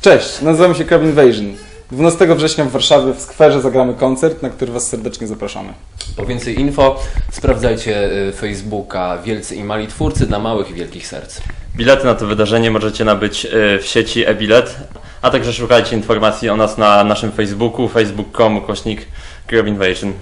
Cześć, nazywam się Crab Invasion. 12 września w Warszawie w skwerze zagramy koncert, na który Was serdecznie zapraszamy. Po więcej info sprawdzajcie y, Facebooka Wielcy i Mali Twórcy dla małych i wielkich serc. Bilety na to wydarzenie możecie nabyć y, w sieci e-bilet, a także szukajcie informacji o nas na naszym Facebooku, facebook.com, kośnik Crab Invasion.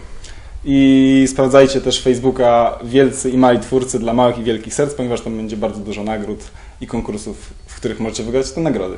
I sprawdzajcie też Facebooka Wielcy i Mali Twórcy dla małych i wielkich serc, ponieważ tam będzie bardzo dużo nagród i konkursów, w których możecie wygrać te nagrody.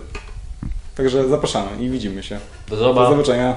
Także zapraszamy i widzimy się. Do Do zobaczenia. zobaczenia.